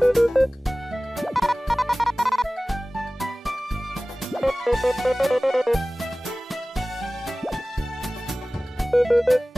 Thank you.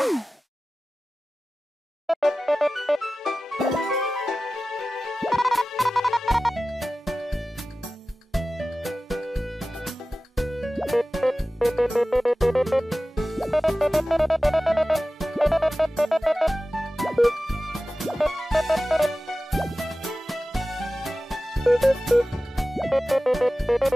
Woo!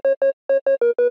Thank you.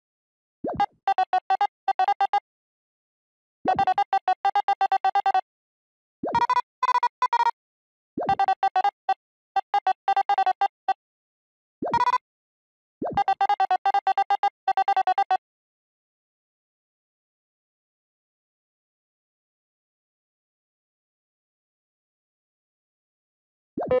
You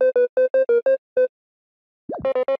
Thank you.